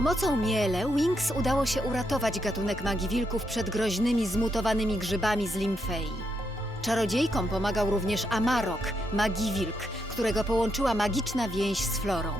pomocą miele Wings udało się uratować gatunek magii wilków przed groźnymi, zmutowanymi grzybami z Limfei. Czarodziejkom pomagał również Amarok, magii wilk, którego połączyła magiczna więź z Florą.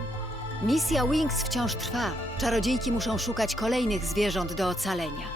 Misja Wings wciąż trwa. Czarodziejki muszą szukać kolejnych zwierząt do ocalenia.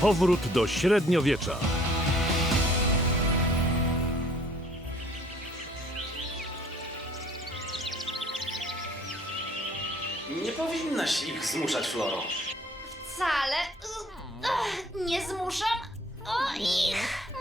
Powrót do średniowiecza. Nie powinnaś ich zmuszać, Floro. Wcale nie zmuszam o ich.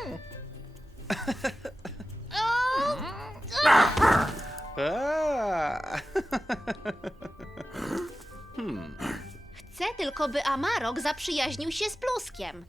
Chcę tylko, by Amarok zaprzyjaźnił się z Pluskiem.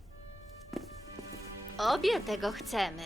Obie tego chcemy.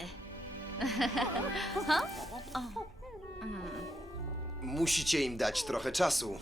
Musicie im dać trochę czasu.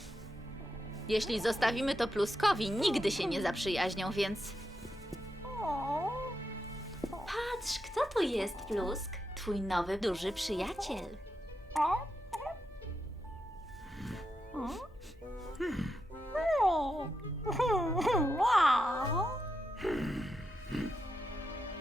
Jeśli zostawimy to Pluskowi, nigdy się nie zaprzyjaźnią, więc... Patrz, kto tu jest, Plusk? Twój nowy, duży przyjaciel.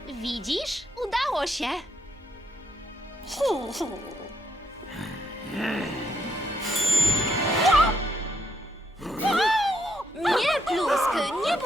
Widzisz? Udało się!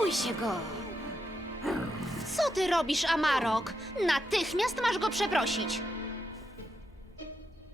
Bój się go. Co ty robisz, Amarok? Natychmiast masz go przeprosić.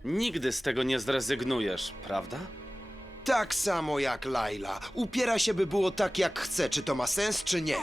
Nigdy z tego nie zrezygnujesz, prawda? Tak samo jak Laila. Upiera się, by było tak, jak chce. Czy to ma sens, czy nie?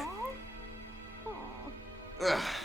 Ech,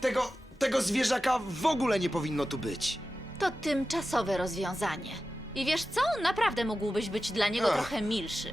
tego, tego zwierzaka w ogóle nie powinno tu być. To tymczasowe rozwiązanie. I wiesz co? Naprawdę mógłbyś być dla niego Ach. trochę milszy.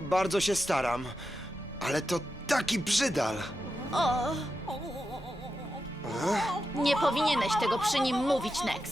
Bardzo się staram, ale to taki brzydal. O! Nie powinieneś tego przy nim mówić, Nex.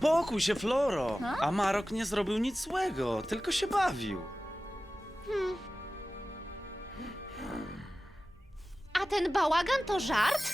Uspokój się, Floro. Amarok nie zrobił nic złego, tylko się bawił. A ten bałagan to żart?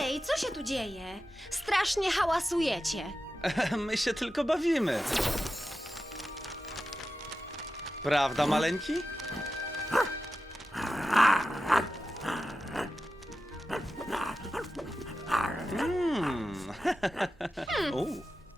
Ej, co się tu dzieje? Strasznie hałasujecie. My się tylko bawimy. Prawda, maleńki?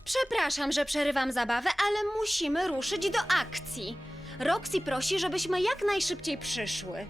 Przepraszam, że przerywam zabawę, ale musimy ruszyć do akcji. Roxy prosi, żebyśmy jak najszybciej przyszły.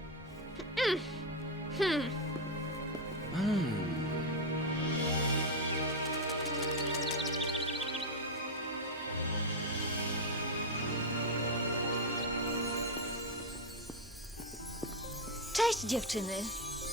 Cześć, dziewczyny.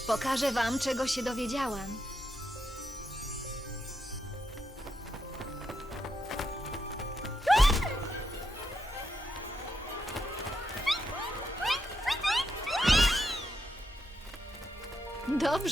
Pokażę wam, czego się dowiedziałam.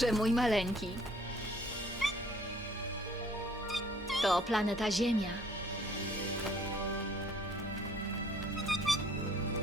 Dobrze, mój maleńki. To planeta Ziemia.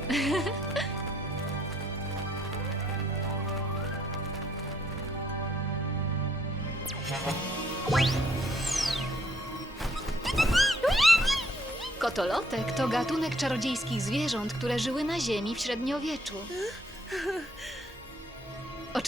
Kotolotek to gatunek czarodziejskich zwierząt, które żyły na Ziemi w średniowieczu.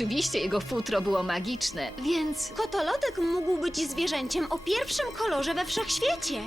Oczywiście jego futro było magiczne, więc Kotolotek mógł być zwierzęciem o pierwszym kolorze we wszechświecie.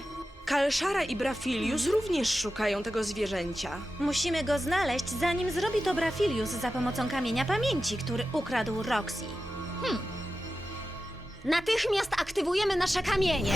Kalszara i Brafilius również szukają tego zwierzęcia. Musimy go znaleźć, zanim zrobi to Brafilius za pomocą kamienia pamięci, który ukradł Roxy. Hmm. Natychmiast aktywujemy nasze kamienie.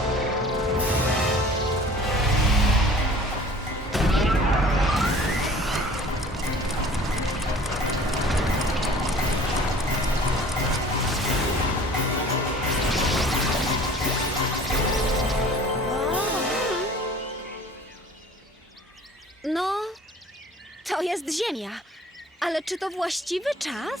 Ale czy to właściwy czas?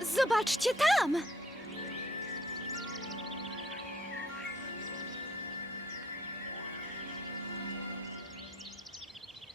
Zobaczcie tam!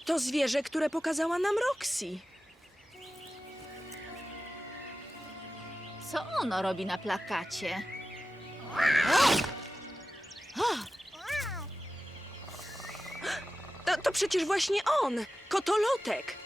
To zwierzę, które pokazała nam Roxy. Co ono robi na plakacie? To, to przecież właśnie on, kotolotek.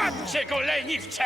Łapcie go, leniwcze!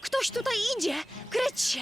Ktoś tutaj idzie! Kryć się!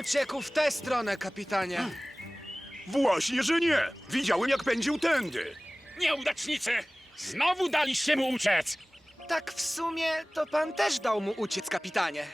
Uciekł w tę stronę, kapitanie. Właśnie, że nie! Widziałem, jak pędził tędy. Nieudacznicy! Znowu daliście mu uciec! Tak w sumie to pan też dał mu uciec, kapitanie.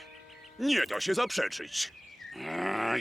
Nie da się zaprzeczyć.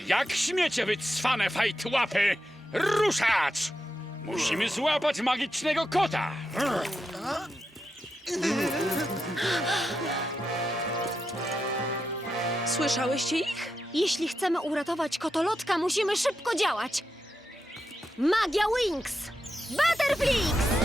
Jak śmiecie wy cwane fajtłapy! Ruszać! Musimy złapać magicznego kota! Słyszałyście ich? Jeśli chcemy uratować kotolotka, musimy szybko działać! Magia Wings! Butterflix!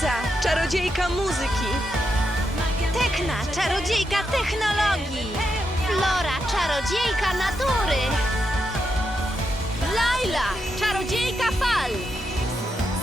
Muza, czarodziejka muzyki. Tekna! Czarodziejka technologii! Flora! Czarodziejka natury! Laila! Czarodziejka fal!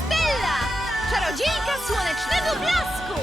Stella! Czarodziejka słonecznego blasku!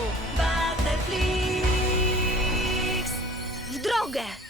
W drogę!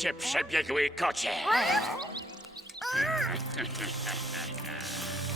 Cię, przebiegły kocie!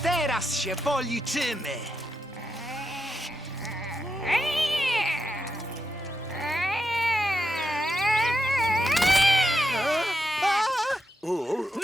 Teraz się policzymy.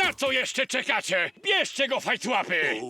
Na co jeszcze czekacie? Bierzcie go, fajtłapy!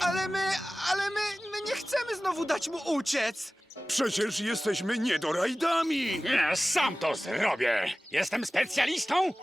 Ale my, chcemy znowu dać mu uciec. Przecież jesteśmy niedorajdami. Nie, sam to zrobię! Jestem specjalistą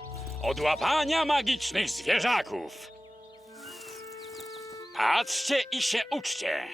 od łapania magicznych zwierzaków. Patrzcie i się uczcie.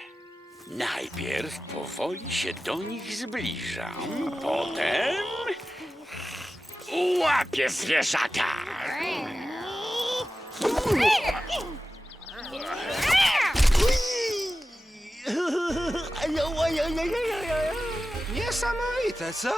Najpierw powoli się do nich zbliżam, potem łapię zwierzaka. Niesamowite, co?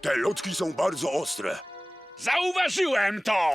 Te lotki są bardzo ostre. Zauważyłem to!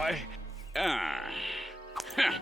Oj. A.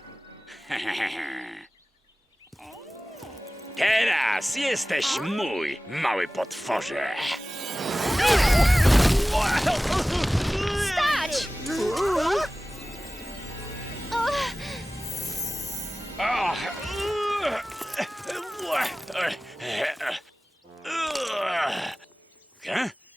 Teraz jesteś mój, mały potworze.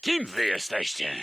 Kim wy jesteście?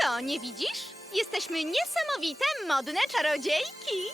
Co, nie widzisz? Jesteśmy niesamowite, modne czarodziejki!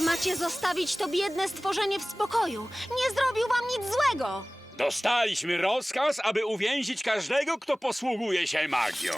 Macie zostawić to biedne stworzenie w spokoju. Nie zrobił wam nic złego. Dostaliśmy rozkaz, aby uwięzić każdego, kto posługuje się magią.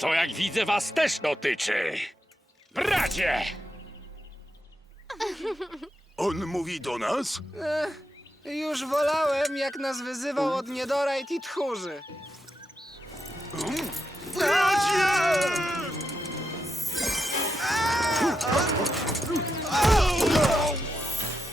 Co jak widzę was też dotyczy. Bracie! On mówi do nas? Już wolałem, jak nas wyzywał od niedorajt i tchórzy.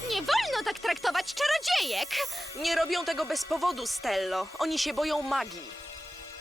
Nie wolno tak traktować czarodziejek! Nie robią tego bez powodu, Stello. Oni się boją magii.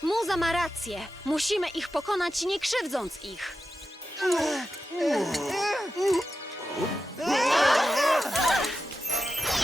Muza ma rację. Musimy ich pokonać, nie krzywdząc ich.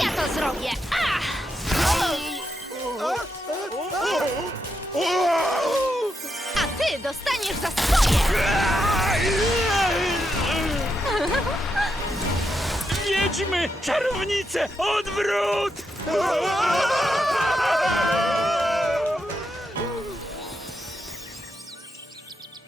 Ja to zrobię! Ach! A ty dostaniesz za swoje! Wiedźmy, czarownice, odwrót!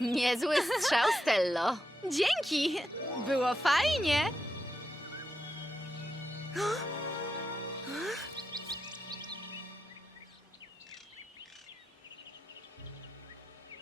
Niezły strzał, Stello. Dzięki! Było fajnie!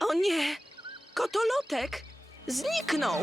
O nie! Kotolotek zniknął!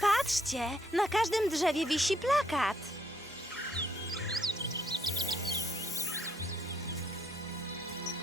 Patrzcie, na każdym drzewie wisi plakat.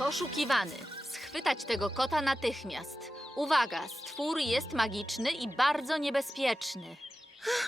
Poszukiwany. Schwytać tego kota natychmiast. Uwaga, stwór jest magiczny i bardzo niebezpieczny.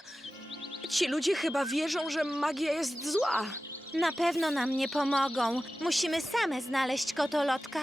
Ci ludzie chyba wierzą, że magia jest zła. Na pewno nam nie pomogą. Musimy same znaleźć kotolotka.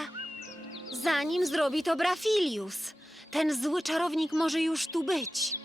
Zanim zrobi to Brafilius. Ten zły czarownik może już tu być.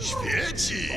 Świeci!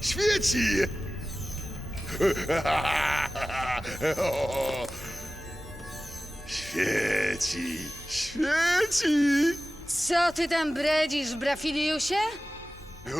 Świeci! Świeci! Świeci! Co ty tam bredzisz, Brafiliusie?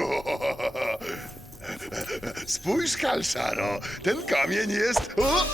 Spójrz, Kalszaro, ten kamień jest... O!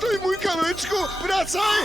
Stój, mój kamyczku! Wracaj!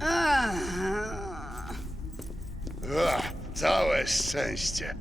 Ach, Całe szczęście.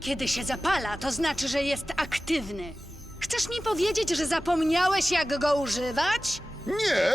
Kiedy się zapala, to znaczy, że jest aktywny. Chcesz mi powiedzieć, że zapomniałeś, jak go używać? Nie,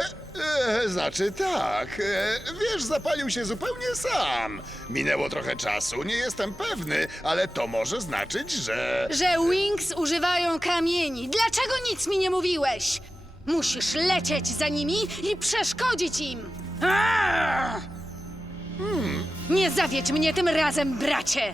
e, znaczy tak. E, wiesz, zapalił się zupełnie sam. Minęło trochę czasu, nie jestem pewny, ale to może znaczyć, że. Że Wings używają kamieni. Dlaczego nic mi nie mówiłeś? Musisz lecieć za nimi i przeszkodzić im. Aaa! Nie zawiedź mnie tym razem, bracie.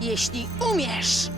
Jeśli umiesz.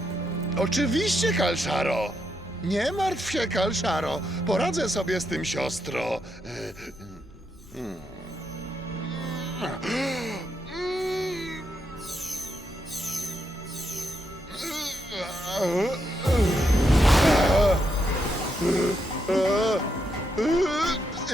Oczywiście, Kalszaro. Nie martw się, Kalszaro. Poradzę sobie z tym, siostro. E, mm.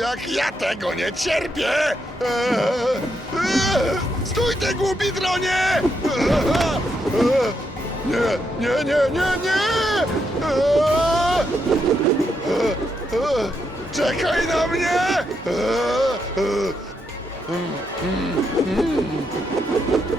Jak ja tego nie cierpię! Stój, ty głupi dronie! Nie, nie, nie, nie, nie! Czekaj na mnie!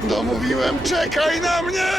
No mówiłem, czekaj na mnie!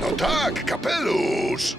No tak, kapelusz!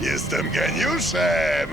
Jestem geniuszem!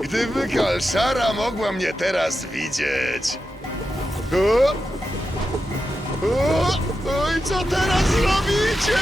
Gdyby Kalszara mogła mnie teraz widzieć. O! O! I co teraz robicie?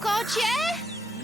Kocie?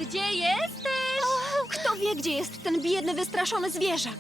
Gdzie jesteś? Kto wie, gdzie jest ten biedny, wystraszony zwierzak?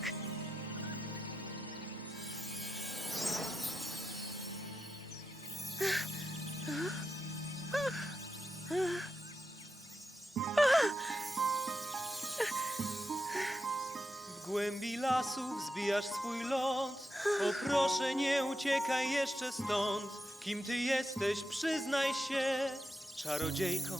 Lasu wzbijasz swój ląd. O proszę, nie uciekaj jeszcze stąd. Kim ty jesteś, przyznaj się. Czarodziejką,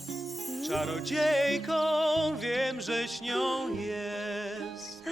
czarodziejką, wiem, że nią jest.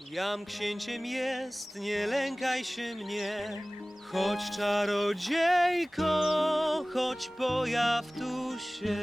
Jam księciem jest, nie lękaj się mnie. Chodź czarodziejko, chodź pojaw tu się.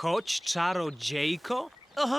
Chodź, czarodziejko? O,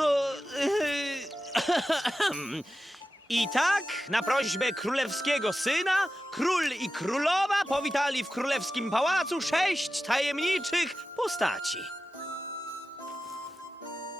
I tak, na prośbę królewskiego syna, król i królowa powitali w królewskim pałacu sześć tajemniczych postaci.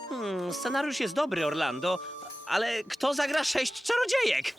Hmm, scenariusz jest dobry, Orlando, ale kto zagra sześć czarodziejek?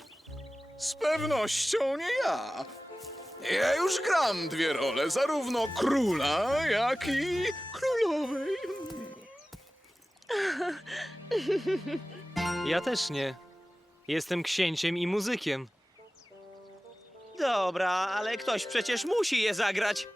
Z pewnością nie ja. Ja już gram dwie role, zarówno króla, jak i królowej. Ja też nie. Jestem księciem i muzykiem. Dobra, ale ktoś przecież musi je zagrać.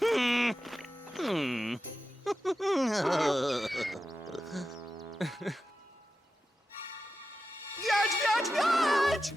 Hmm. Hmm. Wiać, wiać, wiać!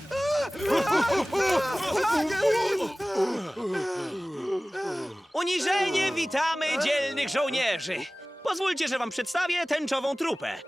Uniżenie witamy dzielnych żołnierzy. Pozwólcie, że wam przedstawię tęczową trupę.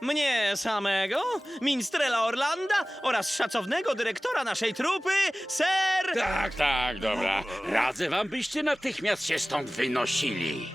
Mnie samego, minstrela Orlanda oraz szacownego dyrektora naszej trupy, ser... Tak, tak, dobra. Radzę wam, byście natychmiast się stąd wynosili.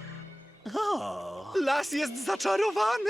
Las jest zaczarowany!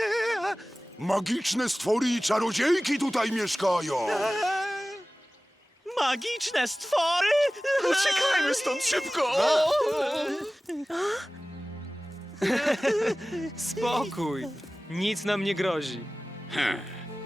Magiczne stwory i czarodziejki tutaj mieszkają. Magiczne stwory! Uciekajmy stąd szybko! Spokój. Nic nam nie grozi. Hm.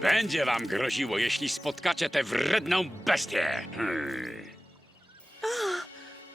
Będzie wam groziło, jeśli spotkacie tę wredną bestię. Hmm.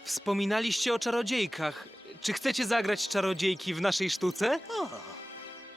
Wspominaliście o czarodziejkach. Czy chcecie zagrać czarodziejki w naszej sztuce?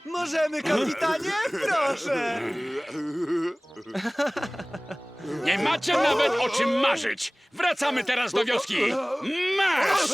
Możemy, kapitanie? Proszę! Nie macie nawet o czym marzyć. Wracamy teraz do wioski. Marsz!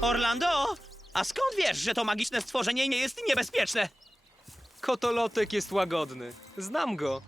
Orlando, a skąd wiesz, że to magiczne stworzenie nie jest niebezpieczne? Kotolotek jest łagodny. Znam go.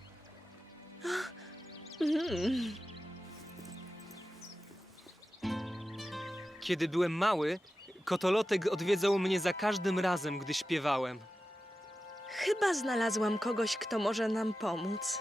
Kiedy byłem mały, kotolotek odwiedzał mnie za każdym razem, gdy śpiewałem. Chyba znalazłam kogoś, kto może nam pomóc.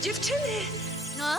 Dziewczyny! No?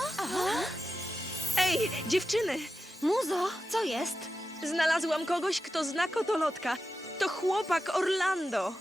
Ej, dziewczyny! Muzo, co jest? Znalazłam kogoś, kto zna kotolotka. To chłopak Orlando.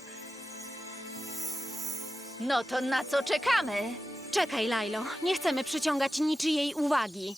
No to na co czekamy? Czekaj, Lajlo. Nie chcemy przyciągać niczyjej uwagi.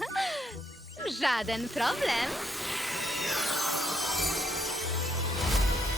Żaden problem.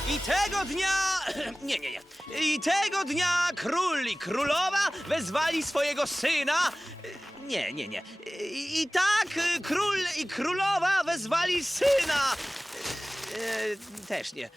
I tego dnia... Nie, nie, nie. I tego dnia król i królowa wezwali swojego syna... Nie, nie, nie. I, i tak król i królowa wezwali syna... E, też nie.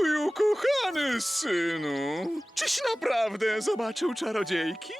Mój ukochany synu, czyś naprawdę zobaczył czarodziejki?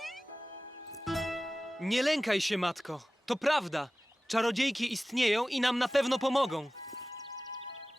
Nie lękaj się, matko. To prawda. Czarodziejki istnieją i nam na pewno pomogą.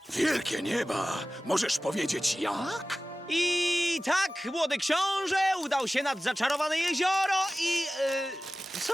Wielkie nieba! Możesz powiedzieć jak? I tak młody książę udał się nad zaczarowane jezioro i... E, co?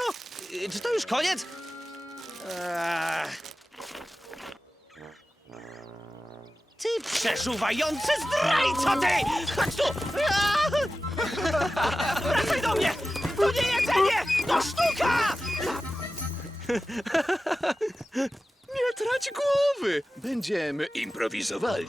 E, Czy to już koniec? Ech. Ty przeżuwający zdrajco, ty! Chodź tu! Aaa! Wracaj do mnie! To nie jedzenie! To sztuka! Nie trać głowy! Będziemy improwizowali.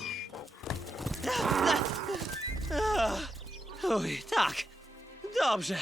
Oj, tak. Dobrze.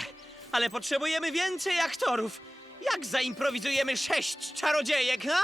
Ale potrzebujemy więcej aktorów. Jak zaimprowizujemy sześć czarodziejek, a?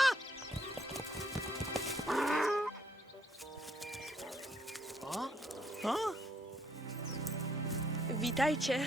Witajcie.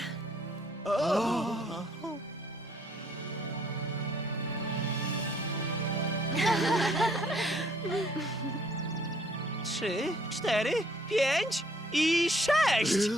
Trzy, cztery, pięć i sześć!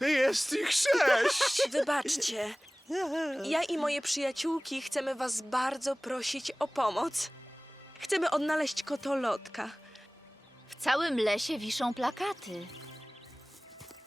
Jest ich sześć! Wybaczcie. Ja i moje przyjaciółki chcemy was bardzo prosić o pomoc. Chcemy odnaleźć kotolotka. W całym lesie wiszą plakaty.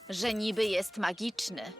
Że niby jest magiczny.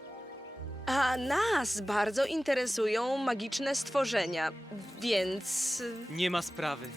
A nas bardzo interesują magiczne stworzenia, więc... Nie ma sprawy.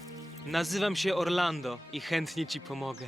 Nazywam się Orlando i chętnie ci pomogę.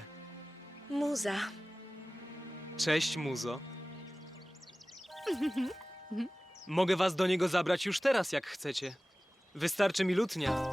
Muza. Cześć, muzo. Mogę was do niego zabrać już teraz, jak chcecie. Wystarczy mi lutnia.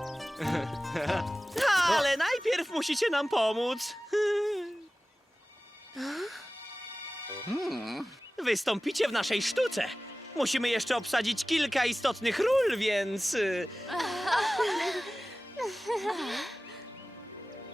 Ale najpierw musicie nam pomóc. Wystąpicie w naszej sztuce. Musimy jeszcze obsadzić kilka istotnych ról, więc. y,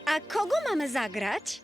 A kogo mamy zagrać?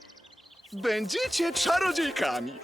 Będziecie czarodziejkami.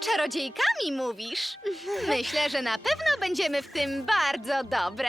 Czarodziejkami mówisz? Myślę, że na pewno będziemy w tym bardzo dobre.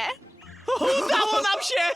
Udało nam się!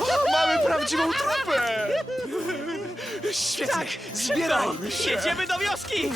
O, mamy prawdziwą trupę! Świetnie, zbierajmy się! Jedziemy do wioski!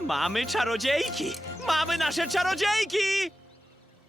Mamy czarodziejki! Mamy nasze czarodziejki!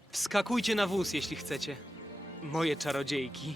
Wskakujcie na wóz, jeśli chcecie. Moje czarodziejki.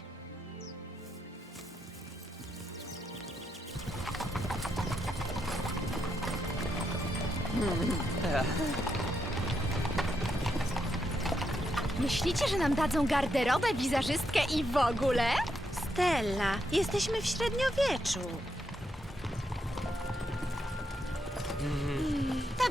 Myślicie, że nam dadzą garderobę, wizerzystkę i w ogóle? Stella, jesteśmy w średniowieczu.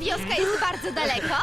Wioska jest bardzo daleko.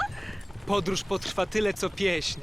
Podróż potrwa tyle, co pieśń.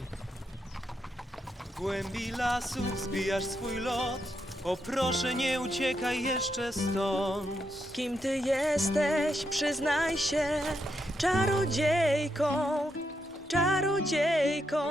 W głębi lasu wzbijasz swój lot. O proszę, nie uciekaj jeszcze stąd. Kim ty jesteś, przyznaj się, czarodziejką, czarodziejką,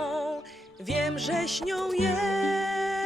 wiem, że śnią jest.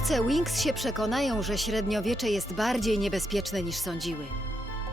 Wkrótce Wings się przekonają, że średniowiecze jest bardziej niebezpieczne niż sądziły.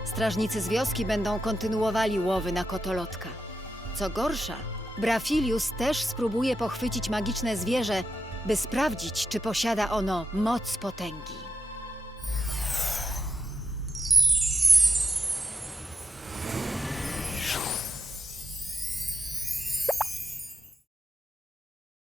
Strażnicy z wioski będą kontynuowali łowy na kotolotka. Co gorsza, Brafilius też spróbuje pochwycić magiczne zwierzę, by sprawdzić, czy posiada ono moc potęgi.